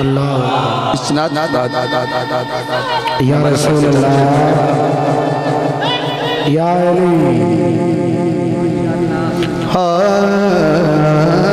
اللہ یا رسول اللہ یا علی۔ ہاں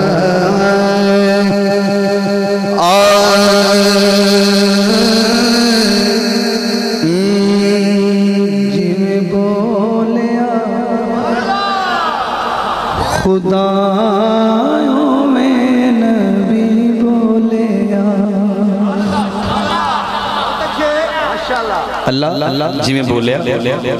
اللہ جی میں بولیا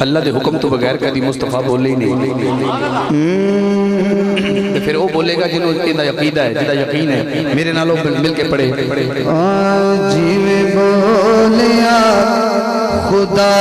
اللہ دے حکم تو بغیر کدی مصطفیٰ بولے ہی نہیں۔ پھر وہ بولے گا جنہوں دا یقیدہ ہے جدا یقین ہے۔ میرے نالوں مل کے پڑھے۔ جی میں بولیا، خدا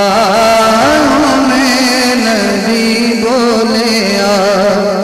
میں نبی بولیا۔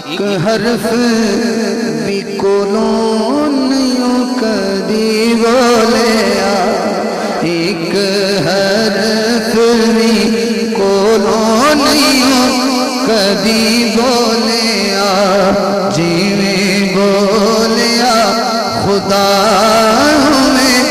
ایک حرف بھی کولوں نہیں کدی بولیا ایک حرف بھی کولوں نہیں کدی بولیا جی میں بولیا خدا میں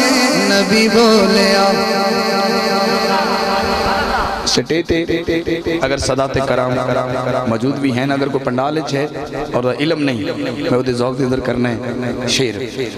نبی بولیا سٹے تے اگر صدات کرام موجود بھی ہیں اگر کوئی پنڈال ہے اور علم نہیں میں وہ دے ذوق دے اندر کرنا ہے شیر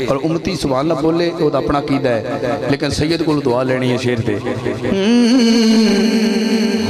اور امتی سبحان اللہ بولے وہ دا اپنا قیدہ ہے لیکن سید کو دعا لینی ہے شیر تے۔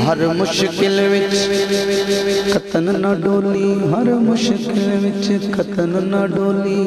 ہر مشکل وچ قطن نہ ڈولی ہر مشکل وچ قطن نہ ڈولی۔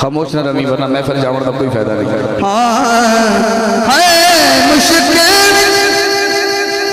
خاموش نہ رمی ورنہ محفل جاون دا کوئی فائدہ نہیں۔ ہے مشکل،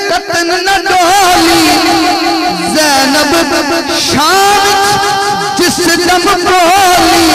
قطن نہ ڈولی زینب شام جس دم بولی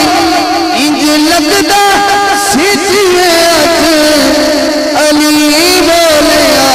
انج لگدا سیچوے اج علی بولیا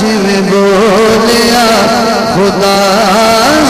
جی بولیا، خدا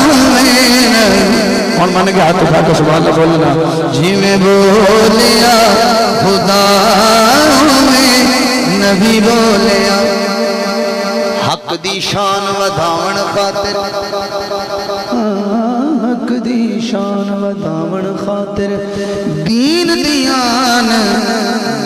ہمیں اور من کے ہاتھ اٹھا کے سبحان اللہ بولنا۔ جی میں بولیا، خدا میں نبی بولیا حق دی شان ودھاون خاطر۔ حق دی شان ودھاون خاطر۔ دین دیان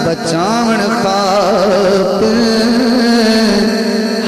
بچاون خاطر۔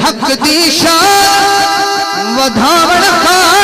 حق دی شان ودھاون خاطر۔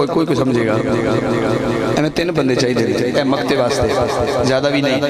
کوئی کوئی کوئی سمجھے گا ہمیں تین بندے چاہیے دے اے مکتے واسطے۔ زیادہ بھی نہیں۔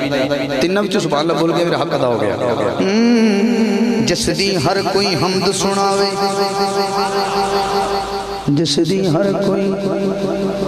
تینوں وچوں سبحان اللہ بول گیا میرا حق ادا ہو گیا۔ جس دی ہر کوئی حمد سناوے۔ جس دی ہر کوئی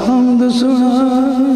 حمد سناوے۔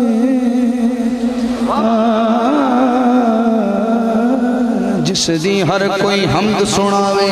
جس دی ہر کوئی حمد سناوے،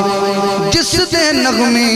جس دے نغمے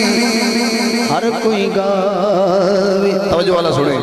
ہر کوئی گاوے۔ توجہ والا سنے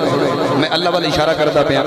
میں اللہ والا اشارہ کرتا پیا۔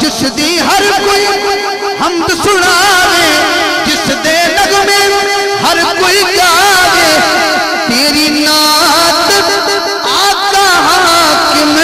جس دی ہر کوئی حمد سناوے، جس دے نغمے ہر کوئی گاوے۔ تیری نات آقا حاکم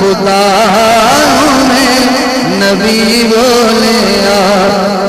خدا میں نبی بولیا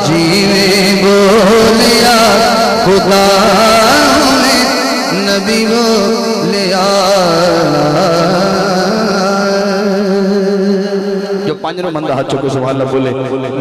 جیویں بولیا خدا میں نبی بولیا جو پانچ نو مندہ ہاتھ چکو سبحان اللہ بولے۔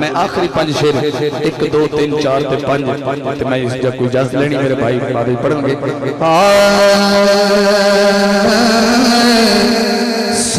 میں آخری پانچ شیر ایک دو تین چار تے پانچ۔ تے میں اس جب کوئی اجازت لینی میرے بھائی بابے پڑھیں گے۔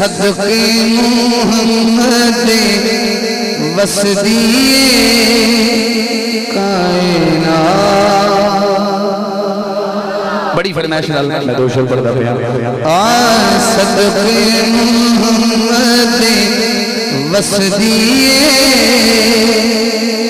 صدقی محمد وسدی کائنات بڑی فرمائش نال میں دو شیر پڑھتا پیا۔ آن صدقی محمد وسدی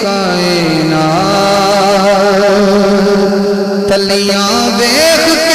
کائنات۔ کلیاں ویخ کے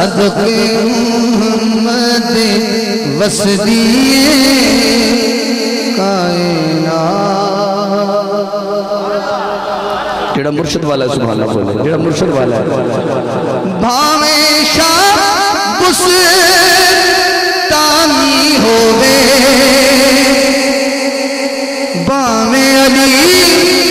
صدقے محمد وسدیے کائنات۔ جڑا مرشد والا ہے سبحان اللہ بولے جڑا مرشد والا ہے۔ بھاویں شاہ بستانی ہووے باویں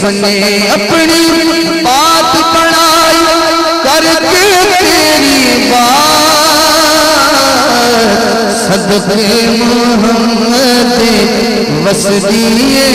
سب نے اپنی بات بڑھائی کر کے تیری بات۔ صدقے محمد وسدیے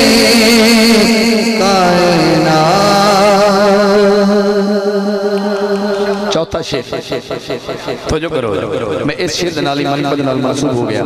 کائنات۔ چوتھا شیر تو جو کرو۔ میں اس شیر دنالی نال منصوب ہو گیا۔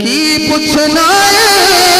کی پوچھنا ہے؟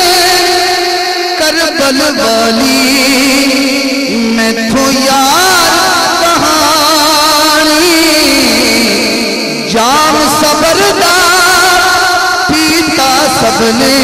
گل والی میں تو یار کہانی۔ جام صبردار پیتا سب نے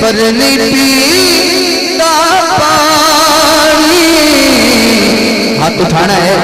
پر نہیں پیتا پانی۔ ہاتھ اٹھانا ہے۔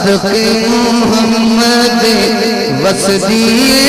صدقے محمد وسدیے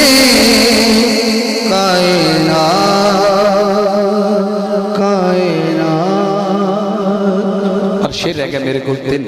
کائنات کائنات اور شیر رہ گیا میرے کو تین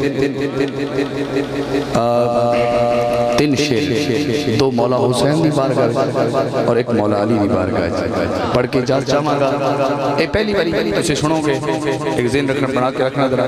تین شیر دو مولا حسین بھی بارگاہ اور ایک مولا علی بھی بارگاہ پڑھ کے جا چاہاں گا اے پہلی باری اسے سنو گے ایک ذہن رکھنا بنا کے رکھنا ذرا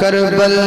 کربل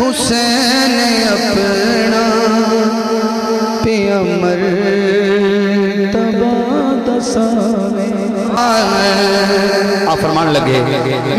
حسین اپنا پہ امر آپ فرمان لگے۔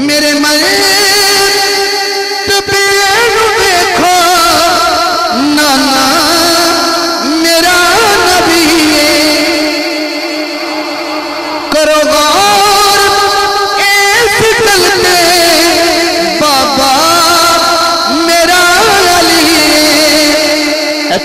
میرے من دیکھو نانا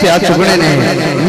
احتیاط چکنے نے۔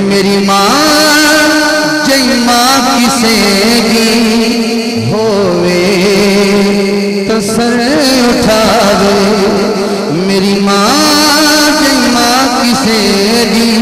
میری ماں جئی ماں کسے گی ہووے، تو سر اٹھاوے میری ماں جئی ماں کسے گی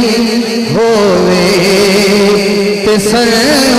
ہووے، تو سر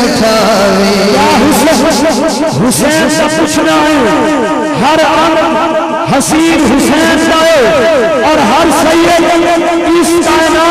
اٹھاوے حسین سے پوچھنا ہے ہر عالم حسین حسین کا ہے اور ہر سید اس کائنات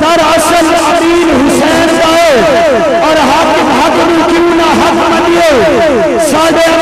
دراصل امین حسین کا ہے اور حاکم حاکم کیوں نہ حق منیے ساڑھے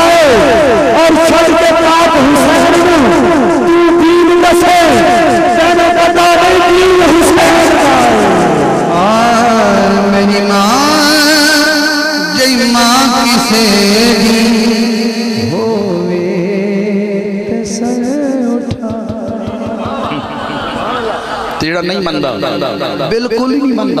تیرا مندہ بالکل ہی نہیں مندہ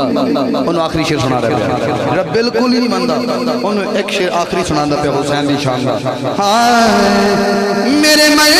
انہوں آخری شیر سنا رہے ہیں جڑا بالکل ہی نہیں مندہ انہوں ایک شیر آخری سنا رہے پہ حسین دی شان دا۔ ہائے، میرے من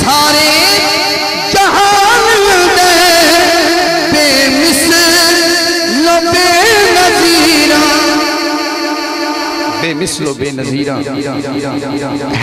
سارے جہان دے بے مثل بے نظیرہ۔ بے مثل و بے نظیرہ۔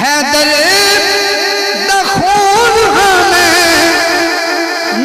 حیدر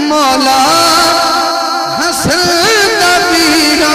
مولا حسن دبیرہ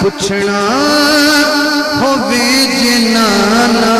پوچھنا ہووے جنانا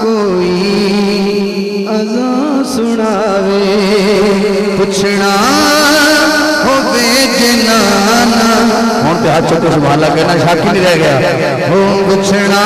کوئی ازاں سناوے پوچھنا ہووے جنانا ہون پہ ہاتھ چکو سبحان اللہ کہنا شاکی نہیں رہ گیا۔ ہو پوچھنا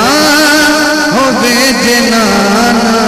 جنانا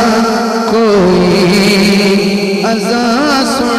کوئی ازاں سناوے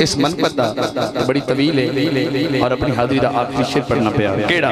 اس منقبت دا بڑی طویل ہے اور اپنی حاضری دا آخری شیر پڑھنا پیا۔ کیڑا؟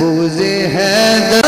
بغض حیدر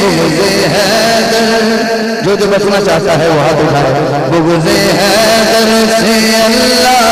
بغض حیدر جو جو بچنا چاہتا ہے وہ ہاتھ اٹھائے۔ بغض حیدر سے اللہ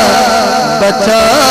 بچائے۔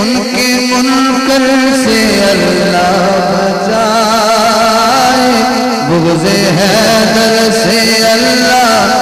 ان کے منکر سے اللہ بچائے۔ بغض حیدر سے اللہ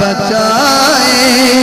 بچائے۔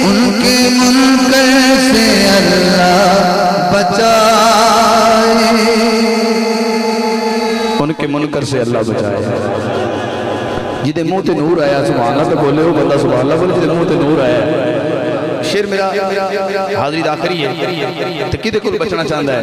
ان کے منکر سے اللہ بچائے۔ ان کے منکر سے اللہ بچائے۔ جدے منہ تے نور آیا، سبحان اللہ تے بولے ہو بندہ، سبحان اللہ بولے، جدے منہ تے نور آیا۔ شیر میرا حاضری داخری ہے۔ تو کدے کو بچنا چاہتا ہے؟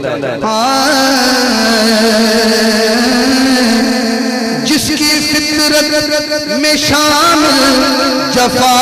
جس کی فطرت میں شامل جفا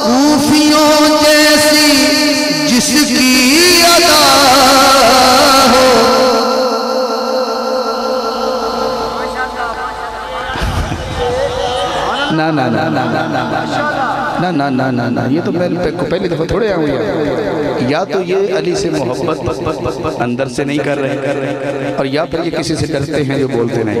نا نا نا نا یہ تو میں پہلی دفعہ تھوڑے آئے ہوئی یا تو یہ علی سے محبت اندر سے نہیں کر رہے اور یا پھر یہ کسی سے ڈرتے ہیں جو بولتے نہیں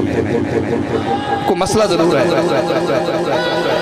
کوئی مسئلہ ضرور ہے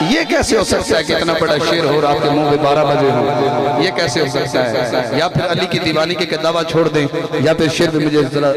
یہ کیسے ہو سکتا ہے کہ اتنا بڑا شیر ہو رات کے منہ پہ بارہ بجے ہو یہ کیسے ہو سکتا ہے؟ یا پھر علی کی دیوانی کے دعویٰ چھوڑ دیں، یا پھر شیر پہ مجھے ذرا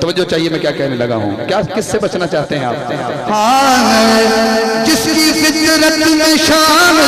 توجہ چاہیے میں کیا کہنے لگا ہوں؟ کیا کس سے بچنا چاہتے ہیں آپ؟ ہاں جس کی فطرت میں شان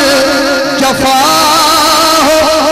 جفا ہو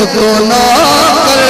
خود کو نوکر،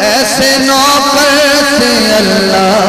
ایسے نوکر سے اللہ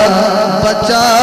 بچائے۔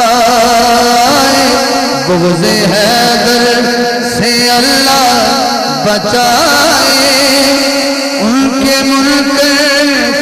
بغض حیدر سے اللہ بچائے۔ ان کے منکر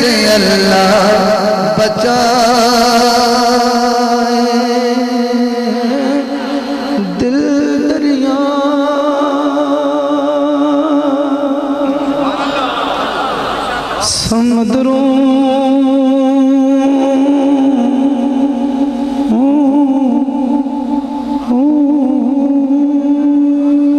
سے اللہ بچائے۔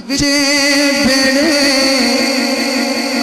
ਵਿੱਚ ਬੇੜੇ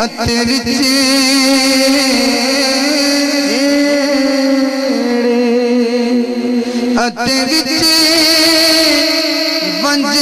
ਅਤੇ ਵਿੱਚ ਅਤੇ ਵਿੱਚ ਵੰਜ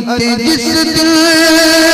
جس دل